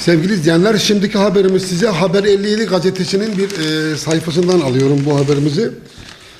Sevgili izleyenler şimdiki haberimiz size Haber 57 gazetesinin bir e, sayfasından alıyorum bu haberimizi.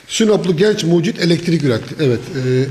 Sinoplu genç mucit elektrik üretti. Evet. E,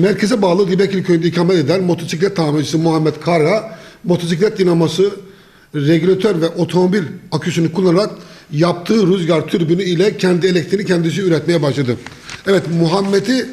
merkeze bağlı Dibekli köyünde ikamet eden motosiklet tamircisi Muhammed Kara motosiklet dinamosu regülatör ve otomobil aküsünü kullanarak yaptığı rüzgar türbünü ile kendi elektriğini kendisi üretmeye başladı. Evet Muhammed'i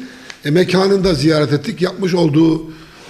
e, mekanında ziyaret ettik. Yapmış olduğu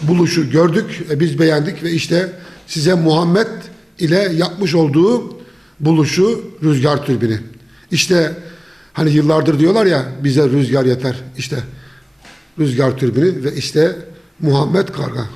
buluşu gördük. E, biz beğendik ve işte size Muhammed ile yapmış olduğu buluşu rüzgar türbini. İşte hani yıllardır diyorlar ya bize rüzgar yeter. İşte rüzgar türbini ve işte Muhammed Karga.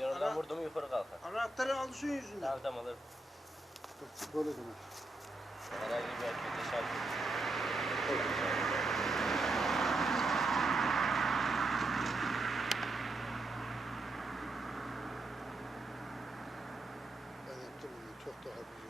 Yanından vurdu mu yukarı kalkar. Anahtarı al şu yüzünden. Nereden alır? Herhangi bir harekette şarkı. Uh,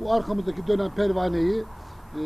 Bu arkamızdaki dönen pervaneyi e,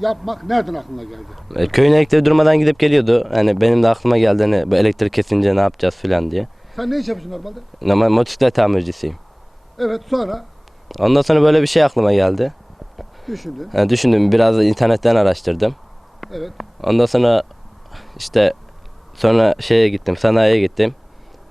yapmak nereden aklına geldi? E, köyün elektriği durmadan gidip geliyordu. Hani benim de aklıma geldi hani bu elektrik kesince ne yapacağız filan diye. Sen ne iş yapıyorsun normalde? Normal motosiklet tamircisiyim. Evet sonra Ondan sonra böyle bir şey aklıma geldi. düşündün. Yani düşündüm biraz da internetten araştırdım. Evet. Ondan sonra işte sonra şeye gittim sanayiye gittim.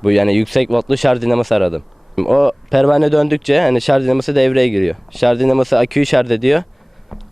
Bu yani yüksek voltlu şarj dinaması aradım. O pervane döndükçe hani şarj dinaması devreye giriyor. Şarj dinaması aküyü şarj ediyor.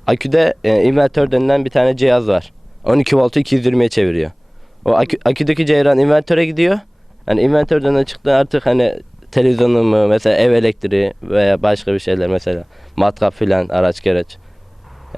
Aküde e, invertör denilen bir tane cihaz var. 12 voltu 220'ye çeviriyor. O akü, aküdeki ceyran invertöre gidiyor. Hani invertörden çıktı artık hani televizyonumu mesela ev elektriği veya başka bir şeyler mesela matkap filan araç gereç.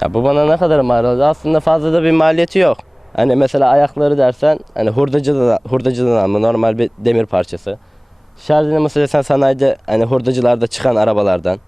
Ya bu bana ne kadar mal oldu? Aslında fazla da bir maliyeti yok. Hani mesela ayakları dersen hani hurdacıdan, hurdacıdan alma normal bir demir parçası. Şarj dinaması desen sanayide hani hurdacılarda çıkan arabalardan.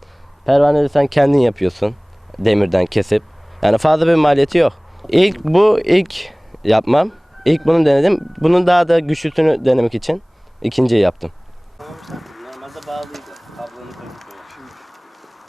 Pervane desen kendin yapıyorsun demirden kesip. Yani fazla bir maliyeti yok. İlk bu ilk yapmam. İlk bunu denedim. Bunun daha da güçlüsünü denemek için ikinciyi yaptım. Normalde bağlıydı. Kablonu koyup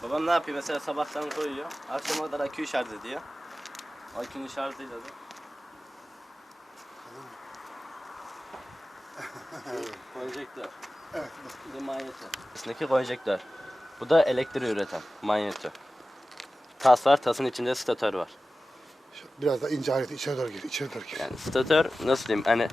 Babam ne yapıyor mesela sabahtan koyuyor. Akşama kadar aküyü şarj ediyor. Akünün şarjıyla da. konjektör. Evet. Bu da manyetör. İçindeki konjektör. Bu da elektriği üreten manyetör. Tas var, tasın içinde statör var. Biraz da ince alet içeri doğru gir, içeri doğru gir. Yani statör nasıl diyeyim hani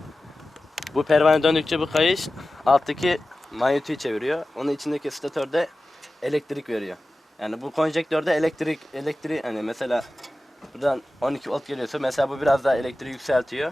bu pervane döndükçe bu kayış alttaki manyetüyü çeviriyor. Onun içindeki statör de elektrik veriyor. Yani bu konjektörde elektrik elektriği hani mesela buradan 12 volt geliyorsa mesela bu biraz daha elektriği yükseltiyor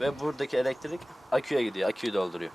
ve buradaki elektrik aküye gidiyor. Aküyü dolduruyor.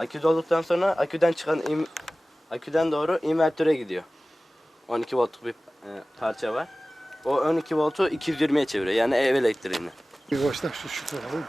Akü dolduktan sonra aküden çıkan im- aküden doğru invertöre gidiyor. 12 voltluk bir e, parça var. O 12 voltu 220'ye çeviriyor. Yani ev elektriğini. Bir başla şu şu tarafa alalım.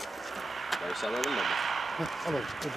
Barış anladın mı? Heh, alalım. Hadi.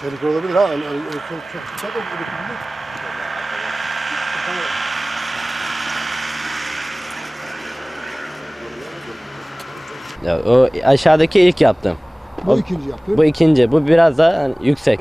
Tehlikeli olabilir ha. Öyle, öyle, öyle çok çok çok çok Ya o aşağıdaki ilk yaptım. Bu ikinci yaptı. Bu ikinci. Bu biraz daha hani yüksek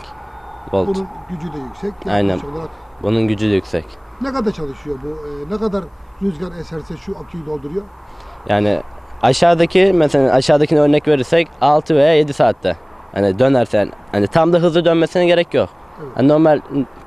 volt. Bunun gücü de yüksek. Aynen. Olarak Bunun gücü de yüksek. ne kadar çalışıyor bu? Ee, ne kadar rüzgar eserse şu aküyü dolduruyor? Yani aşağıdaki mesela aşağıdakine örnek verirsek 6 veya 7 saatte. Hani dönersen hani tam da hızlı dönmesine gerek yok. Evet. Hani normal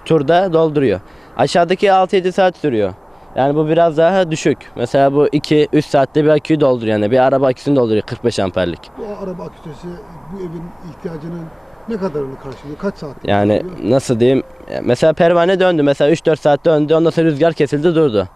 turda dolduruyor. Aşağıdaki 6-7 saat sürüyor. Yani bu biraz daha düşük. Mesela bu 2-3 saatte bir aküyü dolduruyor. Yani bir araba aküsünü dolduruyor 45 amperlik. Bu araba aküsü bu evin ihtiyacının ne kadarını karşılıyor? Kaç saat? Yani karşılıyor? nasıl diyeyim? Mesela pervane döndü. Mesela 3-4 saat döndü. Ondan sonra rüzgar kesildi durdu.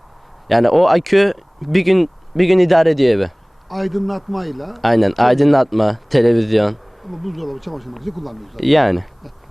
Yani o akü bir gün bir gün idare ediyor evi. aydınlatmayla Aynen. Aydınlatma, televizyon. ama buzdolabı çamaşır makinesi kullanmıyoruz. zaten. Yani.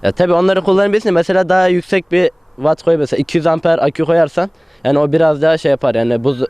Ya tabii onları kullanabilirsin. Mesela daha yüksek bir watt koy mesela 200 amper akü koyarsan yani o biraz daha şey yapar. Yani buz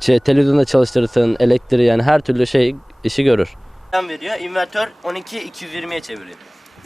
şey, televizyonda çalıştırırsın, elektriği yani her türlü şey işi görür. veriyor. İnvertör 12 220'ye çeviriyor.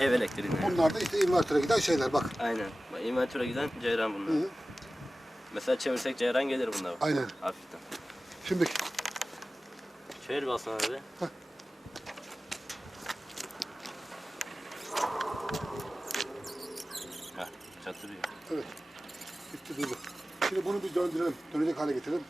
Ev elektriğini. Bunlar da işte invertöre giden şeyler bak. Aynen. İnvertöre giden ceyran bunlar. Hı. Mesela çevirsek ceyran gelir bunlar. Aynen. Hafiften. Şimdi Çevir baksana abi. Heh, çatırıyor. evet. Bitti durdu. Şimdi bunu bir döndürelim. Dönecek hale getirelim.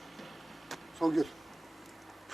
Songül.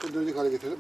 Şöyle dönecek hale getirelim.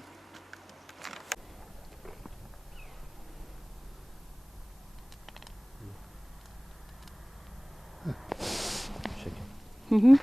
Bu şekil. Hı hı.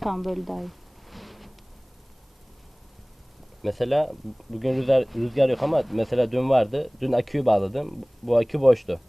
Tam böyle daha iyi. Mesela bugün rüzgar, rüzgar yok ama mesela dün vardı. Dün aküyü bağladım. Bu akü boştu.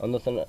Ondan sonra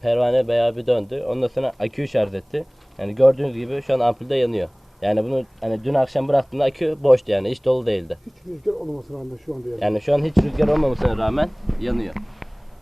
pervane bayağı bir döndü. Ondan sonra aküyü şarj etti. Yani gördüğünüz gibi şu an ampulde yanıyor. Yani bunu hani dün akşam bıraktığımda akü boştu yani hiç dolu değildi. Hiç rüzgar olmamasına rağmen şu anda yani. Yani şu an hiç rüzgar olmamasına rağmen yanıyor.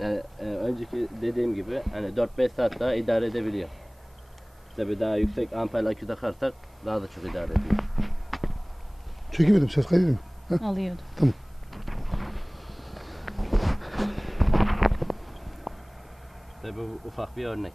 Yani e, önceki dediğim gibi hani 4-5 saat daha idare edebiliyor. Tabii daha yüksek amper akü takarsak daha da çok idare ediyor. Çekemedim. Ses kaydediyor mu? Alıyordum. Tabii bu ufak bir örnek.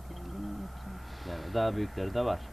Daha büyük yani. Yani daha büyükleri de var.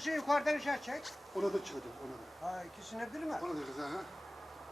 Şey yukarıdan işe çek. Ona da çıkacak, ona da. Ha ikisine bir mi? Ona da kız ha.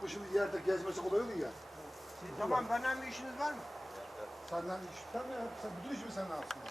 Bu şimdi yerde gezmesi kolay olur ya. Tamam benden bir işiniz var mı? Senden iş, sen ne yap? Sen bütün işimi sen yapsın?